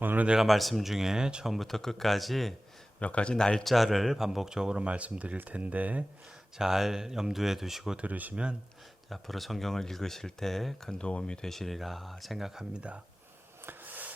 오늘은 내가 말씀 중에 처음부터 끝까지 몇 가지 날짜를 반복적으로 말씀드릴 텐데 잘 염두에 두시고 들으시면 앞으로 성경을 읽으실 때 큰 도움이 되시리라 생각합니다.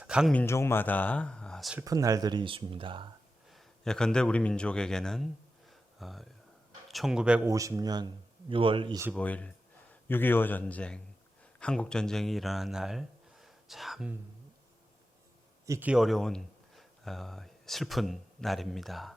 각 민족마다 슬픈 날들이 있습니다. 예컨대 우리 민족에게는 1950년 6월 25일 6.25 전쟁, 한국 전쟁이 일어난 날 참 잊기 어려운 어, 슬픈 날입니다.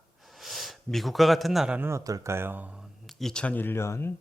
미국과 같은 나라는 어떨까요? 2001년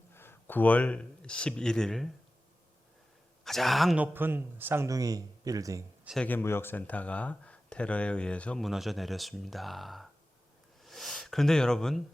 9월 11일 가장 높은 쌍둥이 빌딩 세계무역센터가 테러에 의해서 무너져 내렸습니다. 그런데 여러분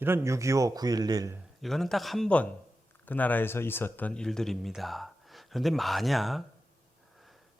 이런 6.25, 9.11 이거는 딱 한 번 그 나라에서 있었던 일들입니다. 그런데 만약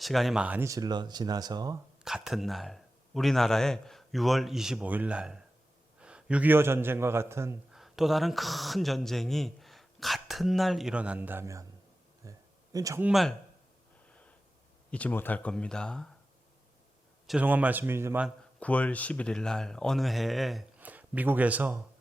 시간이 많이 질러 지나서 같은 날 우리나라의 6월 25일 날 6.25 전쟁과 같은 또 다른 큰 전쟁이 같은 날 일어난다면 네, 정말 잊지 못할 겁니다. 죄송한 말씀이지만 9월 11일 날 어느 해에 미국에서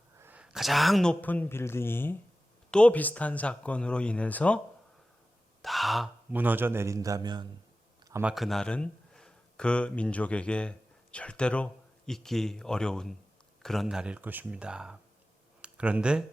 가장 높은 빌딩이 또 비슷한 사건으로 인해서 다 무너져 내린다면 아마 그날은 그 민족에게 절대로 잊기 어려운 그런 날일 것입니다. 그런데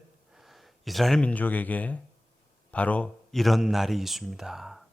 이스라엘 민족에게 바로 이런 날이 있습니다.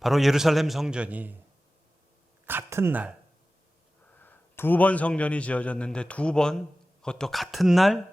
바로 예루살렘 성전이 같은 날, 두 번 성전이 지어졌는데 두 번 그것도 같은 날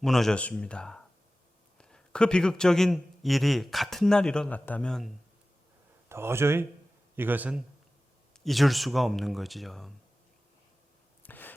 무너졌습니다. 그 비극적인 일이 같은 날 일어났다면 도저히 이것은 잊을 수가 없는 거지요.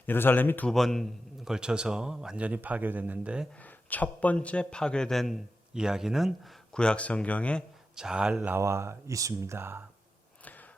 예루살렘이 두 번 걸쳐서 완전히 파괴됐는데 첫 번째 파괴된 이야기는 구약 성경에 잘 나와 있습니다.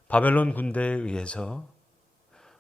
바벨론 군대에 의해서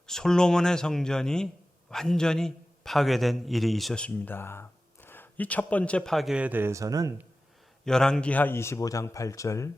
솔로몬의 성전이 완전히 파괴된 일이 있었습니다. 이 첫 번째 파괴에 대해서는 열왕기하 25장 8절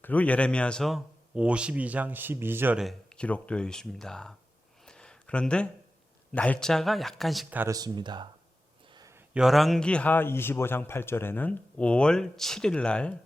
그리고 예레미야서 52장 12절에 기록되어 있습니다. 그런데 날짜가 약간씩 다릅니다. 열왕기하 25장 8절에는 5월 7일 날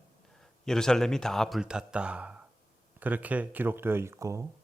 예루살렘이 다 불탔다. 그렇게 기록되어 있고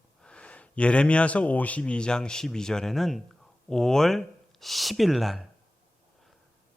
예레미야서 52장 12절에는 5월 10일 날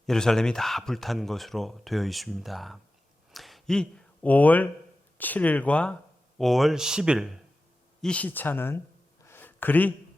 예루살렘이 다 불탄 것으로 되어 있습니다. 이 5월 7일과 5월 10일 이 시차는 그리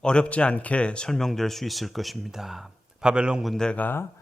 어렵지 않게 설명될 수 있을 것입니다. 바벨론 군대가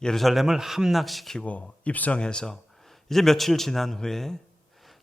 예루살렘을 함락시키고 입성해서 이제 며칠 지난 후에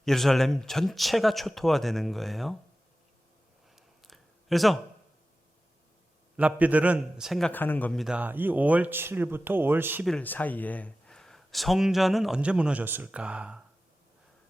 예루살렘 전체가 초토화되는 거예요. 그래서 랍비들은 생각하는 겁니다. 이 5월 7일부터 5월 10일 사이에 성전은 언제 무너졌을까?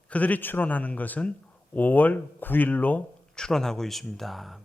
그들이 추론하는 것은 5월 9일로 추론하고 있습니다.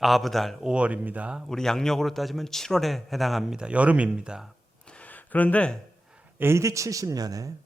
아브달 5월입니다. 우리 양력으로 따지면 7월에 해당합니다. 여름입니다. 그런데 AD 70년에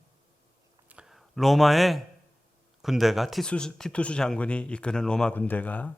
로마의 군대가 티투스, 티투스 장군이 이끄는 로마 군대가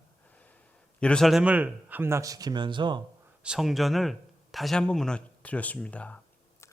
예루살렘을 함락시키면서 성전을 다시 한번 무너뜨렸습니다.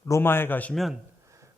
로마에 가시면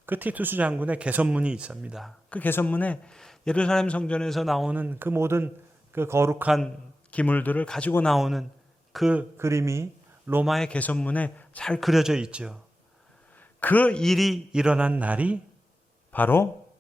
그 티투스 장군의 개선문이 있습니다. 그 개선문에 예루살렘 성전에서 나오는 그 모든 그 거룩한 기물들을 가지고 나오는 그 그림이 로마의 개선문에 잘 그려져 있죠. 그 일이 일어난 날이 바로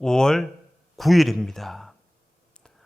5월 9일입니다.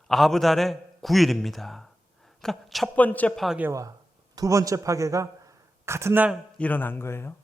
아브달의 9일입니다. 그러니까 첫 번째 파괴와 두 번째 파괴가 같은 날 일어난 거예요.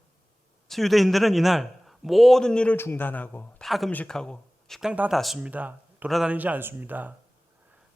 그래서 유대인들은 이날 모든 일을 중단하고 다 금식하고 식당 다 닫습니다. 돌아다니지 않습니다.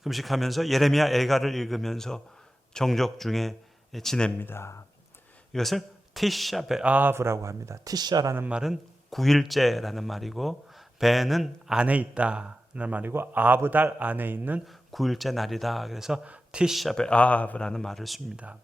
금식하면서 예레미야 애가를 읽으면서 정적 중에 지냅니다. 이것을 티샤 베아브라고 합니다. 티샤라는 말은 9일째라는 말이고 베는 안에 있다는 말이고 아브달 안에 있는 9일째 날이다. 그래서 티샤 베아브라는 말을 씁니다.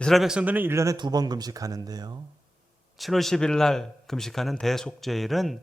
이스라엘 백성들은 1년에 두 번 금식하는데요. 7월 10일 날 금식하는 대속제일은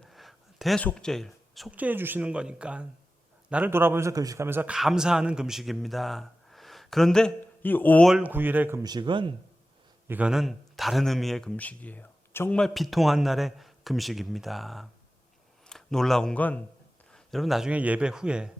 대속제일, 속죄해 주시는 거니까 나를 돌아보면서 금식하면서 감사하는 금식입니다. 그런데 이 5월 9일의 금식은 이거는 다른 의미의 금식이에요. 정말 비통한 날의 금식입니다. 놀라운 건 여러분 나중에 예배 후에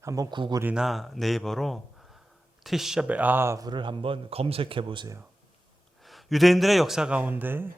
한번 구글이나 네이버로 티샤 베아브를 한번 검색해 보세요. 유대인들의 역사 가운데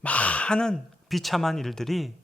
많은 비참한 일들이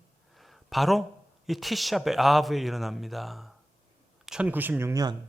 바로 이 티샤 베아브에 일어납니다. 1096년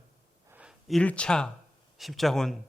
1차 십자군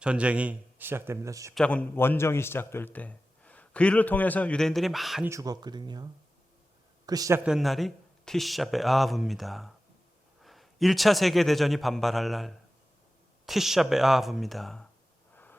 전쟁이 시작됩니다. 십자군 원정이 시작될 때 그 일을 통해서 유대인들이 많이 죽었거든요. 그 시작된 날이 티샤 베아브입니다. 1차 세계대전이 반발할 날 티샤 베아브입니다.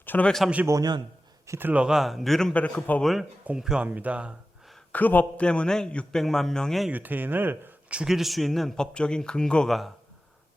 1535년 히틀러가 뉘른베르크 법을 공표합니다. 그 법 때문에 600만 명의 유태인을 죽일 수 있는 법적인 근거가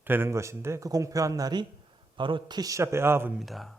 되는 것인데 그 공표한 날이 바로 티샤 베아브입니다.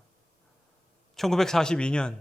1942년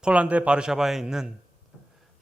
폴란드의 바르샤바에 있는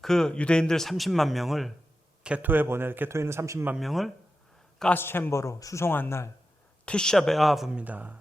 그 유대인들 30만 명을 게토에 보내 게토에 있는 30만 명을 가스 챔버로 수송한 날 티샤 베아브입니다.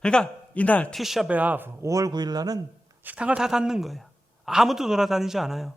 그러니까 이날 티샤 베아브 5월 9일 날은 식당을 다 닫는 거예요. 아무도 돌아다니지 않아요.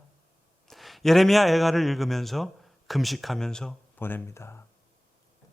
예레미야 애가를 읽으면서 금식하면서 보냅니다.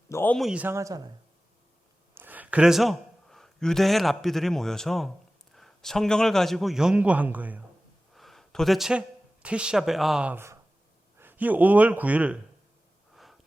너무 이상하잖아요. 그래서 유대의 랍비들이 모여서 성경을 가지고 연구한 거예요. 도대체 티샤 베아브 이 5월 9일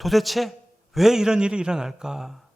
도대체 왜 이런 일이 일어날까?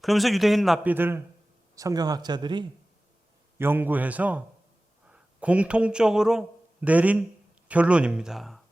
그러면서 유대인 랍비들 성경학자들이 연구해서 공통적으로 내린 결론입니다.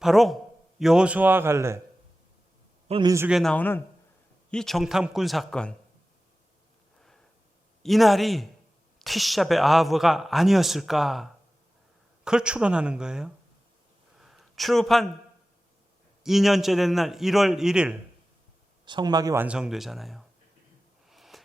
바로 여호수아 갈렙 오늘 민수기에 나오는 이 정탐꾼 사건 이날이 티샤베 아브가 아니었을까? 그걸 추론하는 거예요. 출급한 2년째 된 날 1월 1일 성막이 완성되잖아요.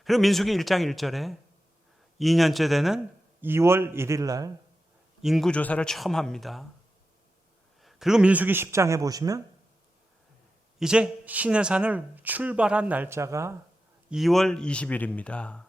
그리고 민수기 1장 1절에 2년째 되는 2월 1일 날 인구 조사를 처음 합니다. 그리고 민수기 10장에 보시면 이제 시내산을 출발한 날짜가 2월 20일입니다.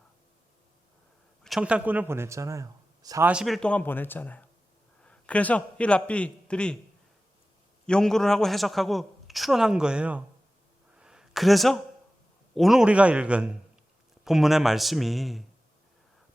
청탄꾼을 보냈잖아요. 40일 동안 보냈잖아요. 그래서 이 랍비들이 연구를 하고 해석하고 추론한 거예요. 그래서 오늘 우리가 읽은 본문의 말씀이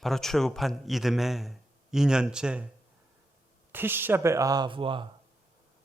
바로 출애굽한 이듬해 2년째 티샤베아브와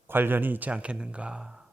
관련이 있지 않겠는가.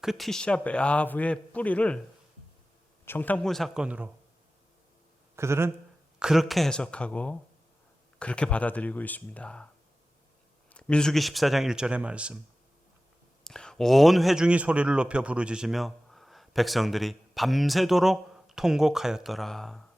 그 티샤베아브의 뿌리를 정탐꾼 사건으로 그들은 그렇게 해석하고 그렇게 받아들이고 있습니다. 민수기 14장 1절의 말씀. 온 회중이 소리를 높여 부르짖으며 백성들이 밤새도록 통곡하였더라.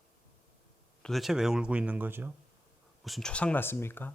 도대체 왜 울고 있는 거죠? 무슨 초상 났습니까?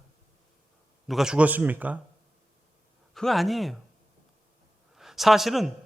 누가 죽었습니까? 그거 아니에요. 사실은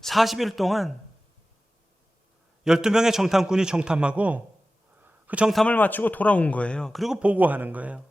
40일 동안 12명의 정탐꾼이 정탐하고 그 정탐을 마치고 돌아온 거예요. 그리고 보고하는 거예요.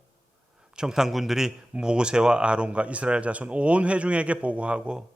정탐꾼들이 모세와 아론과 이스라엘 자손 온 회중에게 보고하고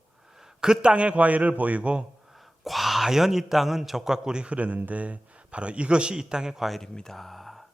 그 땅의 과일을 보이고 과연 이 땅은 적과 꿀이 흐르는데 바로 이것이 이 땅의 과일입니다.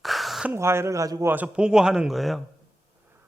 큰 과일을 가지고 와서 보고하는 거예요.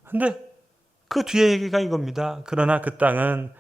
근데 그 뒤에 얘기가 이겁니다. 그러나 그 땅은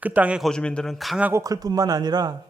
그 땅의 거주민들은 강하고 클 뿐만 아니라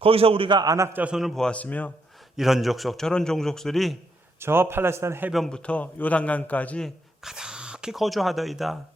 거기서 우리가 안악 자손을 보았으며 이런 족속 저런 종족들이 저 팔레스타인 해변부터 요단강까지 가득히 거주하더이다.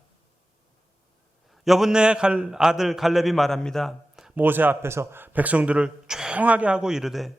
여분네의 아들 갈렙이 말합니다. 모세 앞에서 백성들을 조용하게 하고 이르되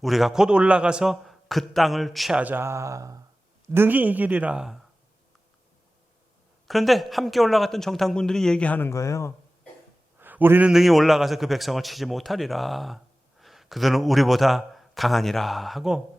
우리가 곧 올라가서 그 땅을 취하자. 능히 이기리라. 그런데 함께 올라갔던 정탐군들이 얘기하는 거예요. 우리는 능히 올라가서 그 백성을 치지 못하리라. 그들은 우리보다 강하니라 하고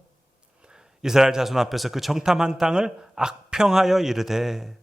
이스라엘 자손 앞에서 그 정탐한 땅을 악평하여 이르되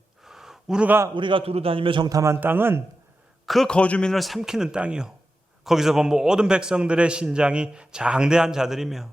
우리가 우리가 두루 다니며 정탐한 땅은 그 거주민을 삼키는 땅이요. 거기서 본 모든 백성들의 신장이 장대한 자들이며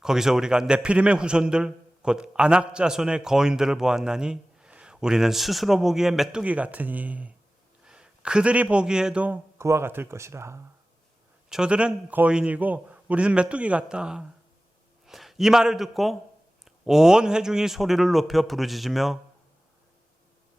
거기서 우리가 네피림의 후손들 곧 아낙 자손의 거인들을 보았나니 우리는 스스로 보기에 메뚜기 같으니 그들이 보기에도 그와 같을 것이라. 저들은 거인이고 우리는 메뚜기 같다. 이 말을 듣고 온 회중이 소리를 높여 부르짖으며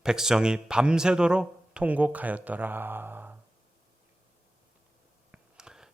백성이 밤새도록 통곡하였더라.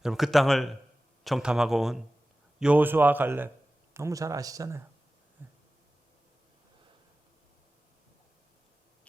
여러분 그 땅을 정탐하고 온 여호수아 갈렙 너무 잘 아시잖아요.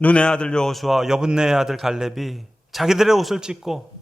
눈의 아들 여호수아 여분네의 아들 갈렙이 자기들의 옷을 찢고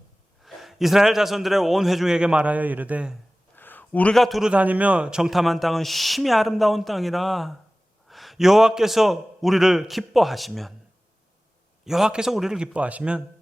이스라엘 자손들의 온 회중에게 말하여 이르되 우리가 두루 다니며 정탐한 땅은 심히 아름다운 땅이라. 여호와께서 우리를 기뻐하시면 여호와께서 우리를 기뻐하시면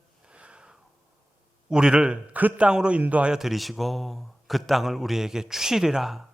우리를 그 땅으로 인도하여 들이시고 그 땅을 우리에게 주시리라.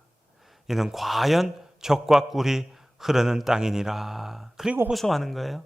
이는 과연 적과 꿀이 흐르는 땅이니라. 그리고 호소하는 거예요.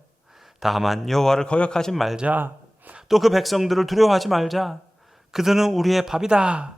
다만 여호와를 거역하지 말자. 또 그 백성들을 두려워하지 말자. 그들은 우리의 밥이다.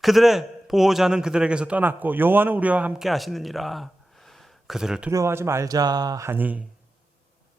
그들의 보호자는 그들에게서 떠났고 여호와는 우리와 함께 하시느니라. 그들을 두려워하지 말자 하니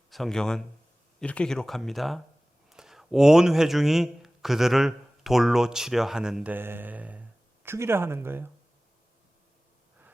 성경은 이렇게 기록합니다. 온 회중이 그들을 돌로 치려 하는데 죽이려 하는 거예요.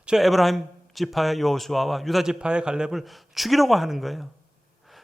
저 에브라임 지파의 여호수아와 유다 지파의 갈렙을 죽이려고 하는 거예요.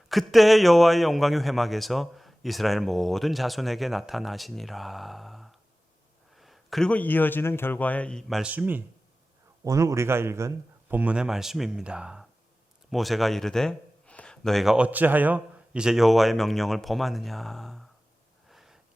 그때 여호와의 영광이 회막에서 이스라엘 모든 자손에게 나타나시니라. 그리고 이어지는 결과의 이 말씀이 오늘 우리가 읽은 본문의 말씀입니다. 모세가 이르되 너희가 어찌하여 이제 여호와의 명령을 범하느냐?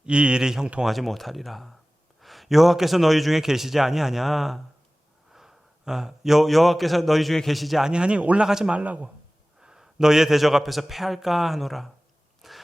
이 일이 형통하지 못하리라. 여호와께서 너희 중에 계시지 아니하냐? 아, 여, 여호와께서 너희 중에 계시지 아니하니 올라가지 말라고. 너희의 대적 앞에서 패할까 하노라.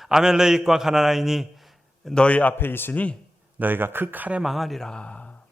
아멜레익과 가나나인이 너희 앞에 있으니 너희가 그 칼에 망하리라.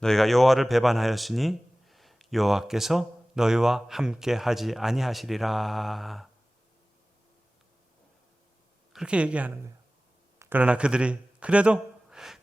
너희가 여호와를 배반하였으니 여호와께서 너희와 함께 하지 아니하시리라. 그렇게 얘기하는 거예요. 그러나 그들이 그래도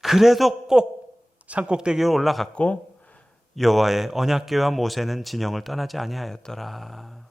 그래도 꼭 산꼭대기로 올라갔고 여호와의 언약궤와 모세는 진영을 떠나지 아니하였더라.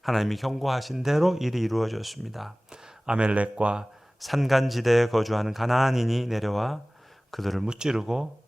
하나님이 경고하신 대로 일이 이루어졌습니다. 아멜렉과 산간지대에 거주하는 가나안인이 내려와 그들을 무찌르고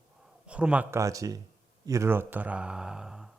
호르마까지 이르렀더라.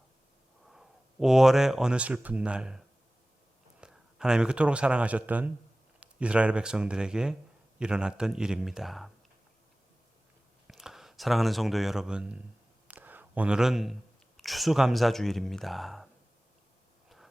5월의 어느 슬픈 날 하나님이 그토록 사랑하셨던 이스라엘 백성들에게 일어났던 일입니다. 사랑하는 성도 여러분, 오늘은 추수감사 주일입니다.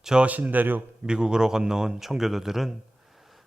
저 신대륙 미국으로 건너온 청교도들은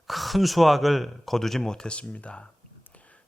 큰 수확을 거두지 못했습니다.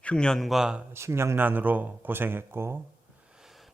흉년과 식량난으로 고생했고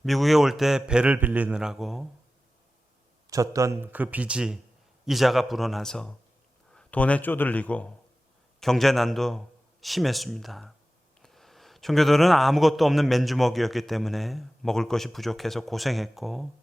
미국에 올 때 배를 빌리느라고 졌던 그 빚이 이자가 불어나서 돈에 쪼들리고 경제난도 심했습니다. 청교도는 아무것도 없는 맨주먹이었기 때문에 먹을 것이 부족해서 고생했고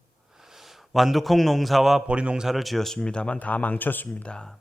완두콩 농사와 보리 농사를 지었습니다만 다 망쳤습니다.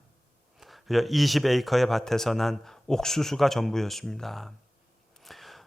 20에이커의 밭에서 난 옥수수가 전부였습니다.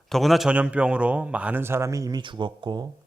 더구나 전염병으로 많은 사람이 이미 죽었고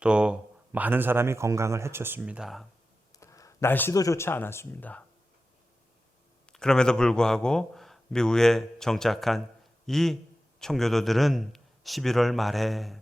또 많은 사람이 건강을 해쳤습니다. 날씨도 좋지 않았습니다. 그럼에도 불구하고 미국에 정착한 이 청교도들은 11월 말에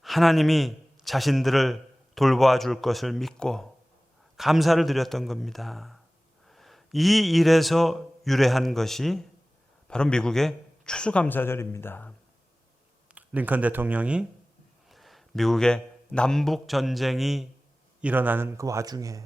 하나님이 자신들을 돌보아 줄 것을 믿고 감사를 드렸던 겁니다. 이 일에서 유래한 것이 바로 미국의 추수감사절입니다. 링컨 대통령이 미국의 남북 전쟁이 일어나는 그 와중에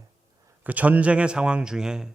그 전쟁의 상황 중에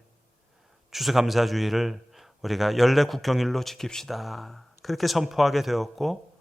추수감사주의를 우리가 연례 국경일로 지킵시다. 그렇게 선포하게 되었고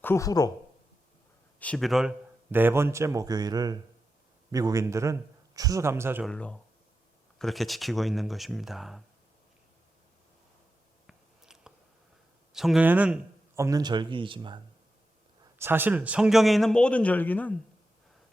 그 후로 11월 네 번째 목요일을 미국인들은 추수감사절로 그렇게 지키고 있는 것입니다. 성경에는 없는 절기이지만 사실 성경에 있는 모든 절기는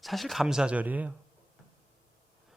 사실 감사절이에요.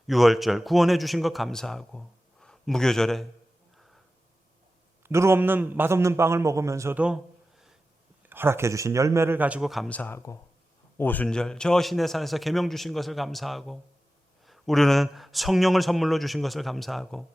6월절 구원해 주신 것 감사하고 무교절에 누룩 없는 맛없는 빵을 먹으면서도 허락해 주신 열매를 가지고 감사하고 오순절 저 신의 산에서 계명 주신 것을 감사하고 우리는 성령을 선물로 주신 것을 감사하고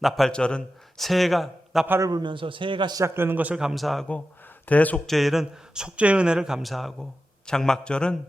나팔절은 새해가 나팔을 불면서 새해가 시작되는 것을 감사하고 대속죄일은 속죄의 은혜를 감사하고 장막절은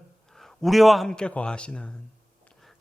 우리와 함께 거하시는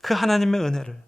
그 하나님의 은혜를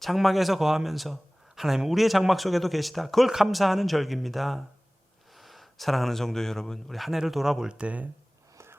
장막에서 거하면서 하나님은 우리의 장막 속에도 계시다. 그걸 감사하는 절기입니다. 사랑하는 성도 여러분, 우리 한 해를 돌아볼 때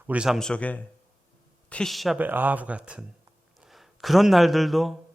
우리 삶 속에 티샵의 아하브 같은 그런 날들도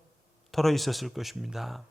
덜어 있었을 것입니다.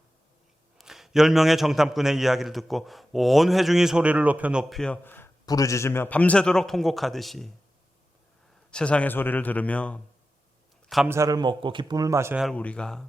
열 명의 정탐꾼의 이야기를 듣고 온 회중이 소리를 높여 높여 부르짖으며 밤새도록 통곡하듯이 세상의 소리를 들으며 감사를 먹고 기쁨을 마셔야 할 우리가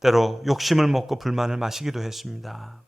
때로 욕심을 먹고 불만을 마시기도 했습니다.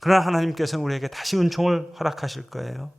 그러나 하나님께서는 우리에게 다시 은총을 허락하실 거예요.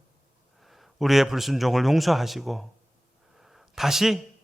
우리의 불순종을 용서하시고 다시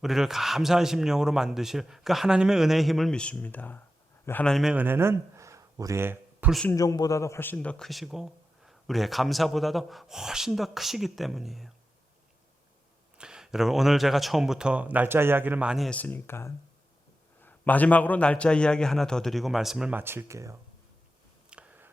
우리를 감사한 심령으로 만드실 그 하나님의 은혜의 힘을 믿습니다. 하나님의 은혜는 우리의 불순종보다도 훨씬 더 크시고 우리의 감사보다도 훨씬 더 크시기 때문이에요. 여러분 오늘 제가 처음부터 날짜 이야기를 많이 했으니까 마지막으로 날짜 이야기 하나 더 드리고 말씀을 마칠게요.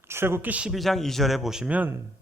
출애굽기 12장 2절에 보시면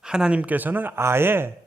하나님께서는 아예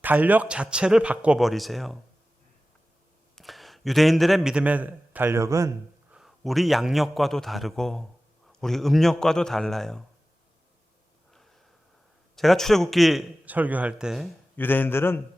달력 자체를 바꿔 버리세요. 유대인들의 믿음의 달력은 우리 양력과도 다르고 우리 음력과도 달라요. 제가 출애굽기 설교할 때 유대인들은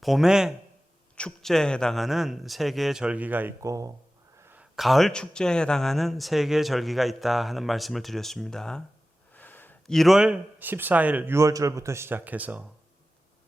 봄의 축제에 해당하는 세 개의 절기가 있고 가을 축제에 해당하는 세 개의 절기가 있다 하는 말씀을 드렸습니다. 1월 14일 6월절부터 시작해서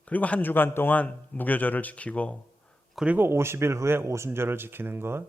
그리고 한 주간 동안 무교절을 지키고 그리고 50일 후에 오순절을 지키는 것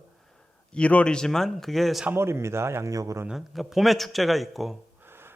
1월이지만 그게 3월입니다. 양력으로는. 그러니까 봄의 축제가 있고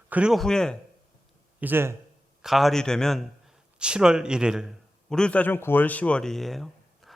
그리고 후에 이제 가을이 되면 7월 1일 우리로 따지면 9월 10월이에요.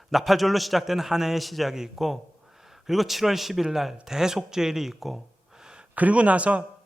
나팔절로 시작되는 한 해의 시작이 있고 그리고 7월 10일 날 대속제일이 있고 그리고 나서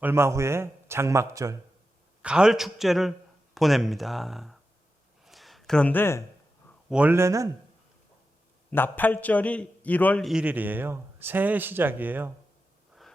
얼마 후에 장막절 가을 축제를 보냅니다. 그런데 원래는 나팔절이 1월 1일이에요. 새해 시작이에요.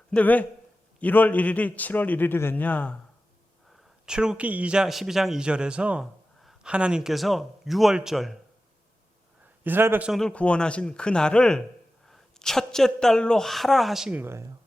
근데 왜 1월 1일이 7월 1일이 됐냐? 출애굽기 2장 12장 2절에서 하나님께서 6월절 이스라엘 백성들 구원하신 그 날을 첫째 달로 하라 하신 거예요.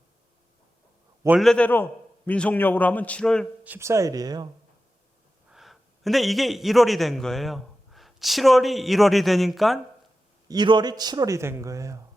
원래대로 민속력으로 하면 7월 14일이에요. 근데 이게 1월이 된 거예요. 7월이 1월이 되니까 1월이 7월이 된 거예요.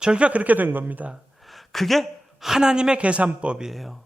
저희가 그렇게 된 겁니다. 그게 하나님의 계산법이에요.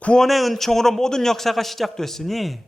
구원의 은총으로 모든 역사가 시작됐으니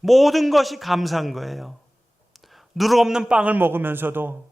모든 것이 감사한 거예요. 누룩 없는 빵을 먹으면서도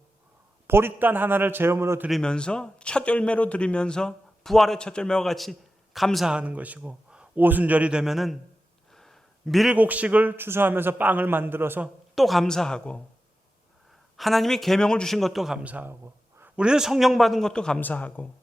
보릿단 하나를 제음으로 드리면서 첫 열매로 드리면서 부활의 첫 열매와 같이 감사하는 것이고 오순절이 되면은 밀곡식을 추수하면서 빵을 만들어서 또 감사하고 하나님이 계명을 주신 것도 감사하고 우리는 성령 받은 것도 감사하고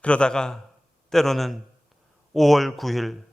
그러다가 때로는 5월 9일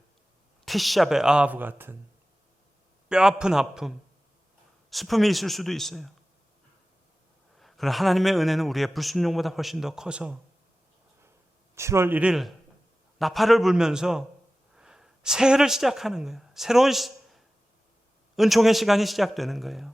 티샵의 아하브 같은 뼈아픈 아픔, 슬픔이 있을 수도 있어요. 그러나 하나님의 은혜는 우리의 불순종보다 훨씬 더 커서 7월 1일 나팔을 불면서 새해를 시작하는 거예요. 새로운 시, 은총의 시간이 시작되는 거예요.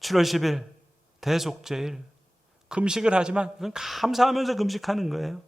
7월 10일 대속제일 금식을 하지만 그건 감사하면서 금식하는 거예요.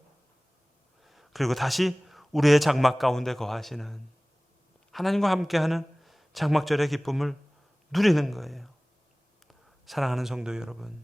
그리고 다시 우리의 장막 가운데 거하시는 하나님과 함께하는 장막절의 기쁨을 누리는 거예요. 사랑하는 성도 여러분,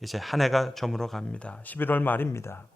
이제 한 해가 저물어 갑니다. 11월 말입니다.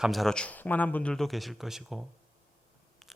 감사로 충만한 분들도 계실 것이고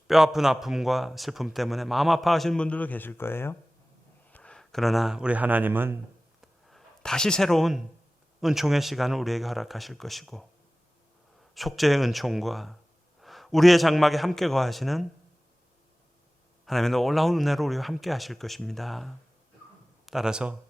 뼈 아픈 아픔과 슬픔 때문에 마음 아파하시는 분들도 계실 거예요. 그러나 우리 하나님은 다시 새로운 은총의 시간을 우리에게 허락하실 것이고 속죄의 은총과 우리의 장막에 함께 거하시는 하나님의 놀라운 은혜로 우리와 함께 하실 것입니다. 따라서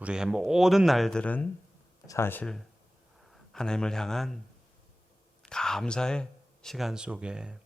우리의 모든 날들은 사실 하나님을 향한 감사의 시간 속에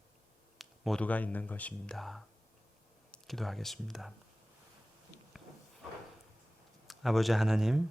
모두가 있는 것입니다. 기도하겠습니다. 아버지 하나님,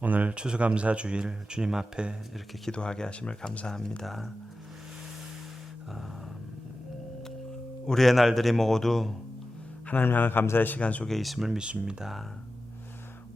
오늘 추수감사 주일 주님 앞에 이렇게 기도하게 하심을 감사합니다. 음, 우리의 날들이 모두 하나님 향한 감사의 시간 속에 있음을 믿습니다.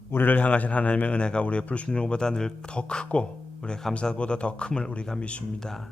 우리를 향하신 하나님의 은혜가 우리의 불순종보다 늘 더 크고 우리의 감사보다 더 큼을 우리가 믿습니다.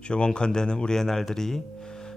주여 원컨대는 우리의 날들이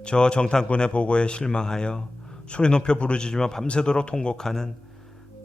저 정탐꾼의 보고에 실망하여 소리 높여 부르짖으며 밤새도록 통곡하는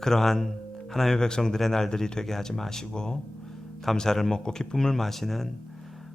그러한 하나님의 백성들의 날들이 되게 하지 마시고 감사를 먹고 기쁨을 마시는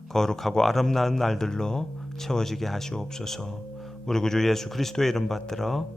거룩하고 아름다운 날들로 채워지게 하시옵소서. 우리 구주 예수 그리스도의 이름 받들어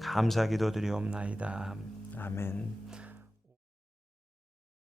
감사 기도드리옵나이다. 아멘.